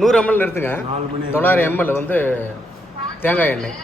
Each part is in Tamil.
நூறு எம்எல் நிறுத்துங்க. மணி தொள்ளாயிரம் எம்எல் வந்து தேங்காய் எண்ணெய்.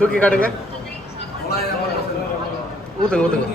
தூக்கி காட்டுங்க. ஊற்றுங்க ஊற்றுங்க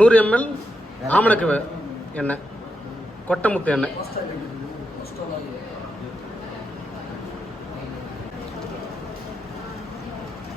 நூறு எம்எல் ஆமணக்கு எண்ணெய் கொட்டமுத்து எண்ணெய்.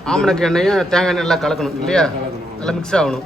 ஆமணக்கு எண்ணெயும் தேங்காய் எண்ணெய் எல்லாம் கலக்கணும் இல்லையா. நல்லா மிக்ஸ் ஆகணும்.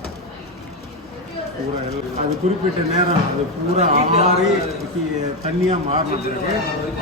அது குறிப்பிட்ட நேரம் அது பூரா ஆறி தி- தண்ணியா மாறின பிறகு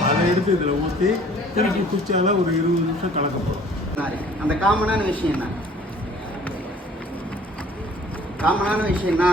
அதை எடுத்து இதில் ஊற்றி திருப்பி குச்சால ஒரு இருபது நிமிஷம் கலக்கப்படும். அந்த காமனான விஷயம் என்ன? காமனான விஷயம்னா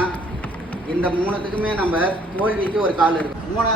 இந்த மூணுத்துக்குமே நம்ம தோல்விக்கு ஒரு கால் இருக்கு. மூணா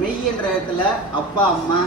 மெய்ன்ற இடத்துல அப்பா அம்மா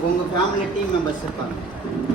உங்கள் ஃபேமிலி டீம் மெம்பர்ஸ் இருப்பாங்க.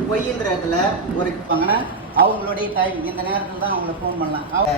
பொய்ன்ற இடத்துல ஒரு இருப்பாங்கன்னா அவங்களுடைய டைம் இந்த நேரத்தில் தான் அவங்கள ஃபோன் பண்ணலாம். அவங்க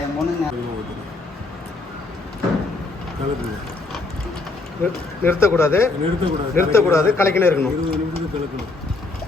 நிறு- நிறுத்தக்கூடாது. நிறுத்தக்கூடாது. நிறுத்தக்கூடாது கலக்கினே இருக்கணும். இருபது நிமிஷத்துக்கு கலக்கணும்.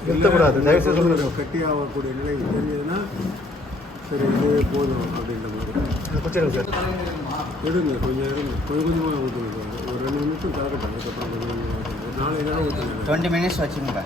நிறுத்தக்கூடாது. இல்ல, தயவு செய்து இந்த சொல்லுங்க. கட்டி ஆகக்கூடிய நிலை தெரிஞ்சதுன்னா சரி இது போதும் அப்படின்ற மாதிரி. குச்சிருங்க சார் எடுங்க கொஞ்சம் எடுங்க கொஞ்சம் கொஞ்சமாக ஊற்றுங்க ஒரு ரெண்டு நிமிஷம் கலக்கட்டும். அதுக்கப்புறம் கொஞ்சம் ஊற்றுங்க நாலு நேரம் ஊற்றுங்க டுவெண்ட்டி மினிட்ஸ் வச்சுக்கோங்க.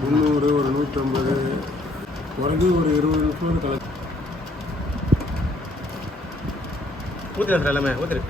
முந்நூறு ஒரு நூற்றம்பது குறைஞ்சு ஒரு இருபது நிமிஷம் கலக்கு ஊற்றிடு சார் எல்லாமே ஊற்றிடு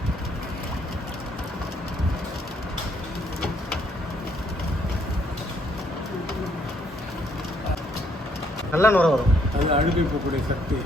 நல்லா நுர வரும். அது அழுகை போகக்கூடிய சக்தி.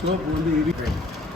சோப்பு வந்து இருக்கு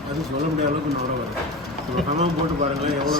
அது சொல்ல முடியாத அளவுக்கு நுர வரும். இப்போ கமாம் போட்டு பாருங்களேன் எவ்வளோ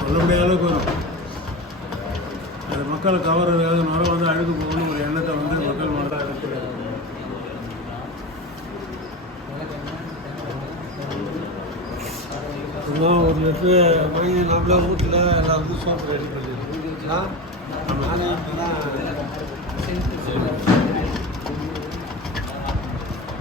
சொல்ல முடியாத அளவுக்கு வரும். அது மக்களை கவர்றதுக்காக நுர வந்து அழுகு போகணும் ஒரு எண்ணத்தை வந்து மக்கள் மனதில் இன்னும் ஒரு லிட்டரு வாங்கி நம்மளே வீட்டில் எல்லாம் வந்து சோப்பு ரெடி பண்ணிருக்கோம் நானே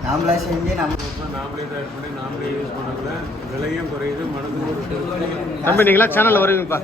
நாமளா செஞ்சு நம்ம நாமளே தயார் பண்ணி நாமளே யூஸ் பண்ணக்குள்ள விலையும் குறையுது மனதும் ஒரு. தம்பி நீங்களா சேனலில் வருவீங்கப்பா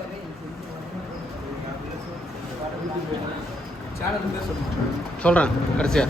சொல்கிறேன் கடைசியா.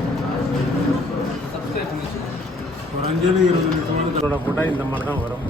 ஒரு அஞ்சலி இருபது நிமிஷம் போட்டால் இந்த மாதிரி தான் வரும்.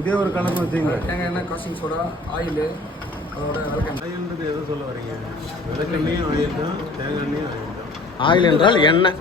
இதே ஒரு கணக்கு வச்சுங்க. தேங்காய் எண்ணெய் காசிங் சோடா ஆயில் அதோட விளக்கெண்ணெய். ஆயில்ன்றது எதை சொல்ல வரீங்க? விளக்கெண்ணையும் ஆயில் தான் தேங்காய் எண்ணெயும் ஆயில் தான். ஆயில் என்றால் எண்ணெய்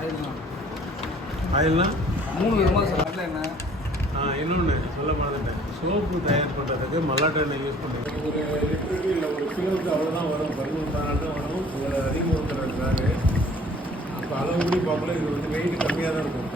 ஆயில் தான் ஆயில்னா? மூணு விதமாக சார். எண்ணெய் இன்னொன்று சொல்ல மறந்துட்டேன். சோப்பு தயார் பண்ணுறதுக்கு மல்லாட்டை எண்ணெய் யூஸ் பண்ணுறேன் ஒரு லிட்டருக்கு இல்லை ஒரு கிலோவுக்கு அவ்வளோதான் வரும். பதினொன்று பதினாலு தான் வரும். அதிகம் ஊற்றுறதுக்காக அப்போ அளவு கூடி பார்க்கல. இது வந்து வெயிட் கம்மியாக தான் இருக்கும்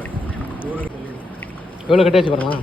நூறு சொல்லி எவ்வளோ கட்டியாச்சு பாருங்களா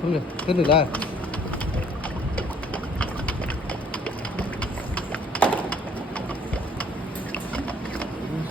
சொல்லுங்க தெரிஞ்சுங்களா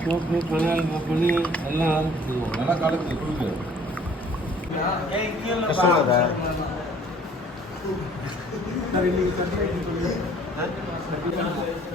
சோப்பு பண்ணி எல்லாம் ஆரம்பிச்சிடுவோம் நல்லா காலத்து கொடுக்கு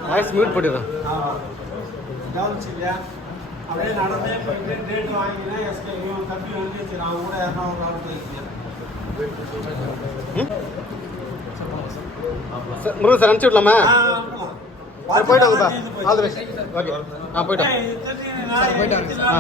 வாய்ஸ் மியூட் பண்ணிடுறேன் அப்படியே நடந்தே போயிட்டு டேட் வாங்கினா எஸ்கே இவன் தம்பி வந்து சரி அவன் கூட யாருன்னா ஒரு ஆள் போயிருக்கேன் சார் முருகன் சார் அனுப்பிச்சி விடலாமா? சார் போயிட்டு ஆல் தி பெஸ்ட் ஓகே. ஆ போயிட்டு ஆ.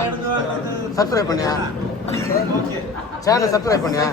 சப்ஸ்கிரைப் பண்ணியா? சேனல் சப்ஸ்கிரைப் பண்ணியா?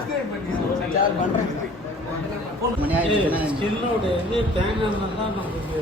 மணி ஆயிடுச்சுன்னா ஸ்கின்னோட இது தேங்காய் தான் நமக்கு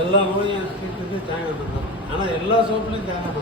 எல்லா நோயும் தீர்த்துக்கு தேங்காய் தான் ஆனால் எல்லா சோப்புலையும் தேங்காய்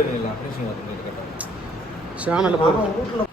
எண்ணெய் தான் சேனலில் போகிறோம் வீட்டில்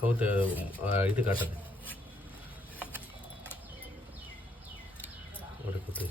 கவுத்து இது காட்டுது ஒரு குத்து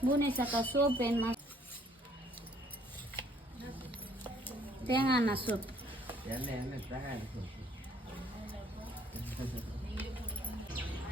Bune saka soap and mas தேங்காய் எண்ணெய் எண்ணெய் எண்ணெய் சூப்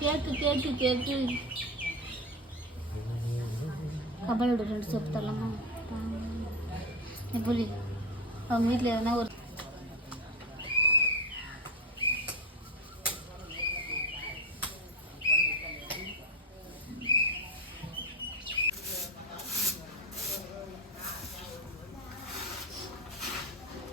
கேக்கு கேக்கு கேக்கு. கபலோட ரெண்டு சோப்பு தரலாமா எப்படி அவங்க வீட்டில் எதனா ஒரு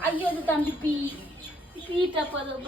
ஐயோ அது தம்பி பீ பீட்டா போதும்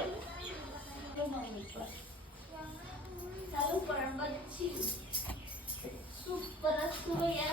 பழம் வச்சு சாப்பிட சுவையா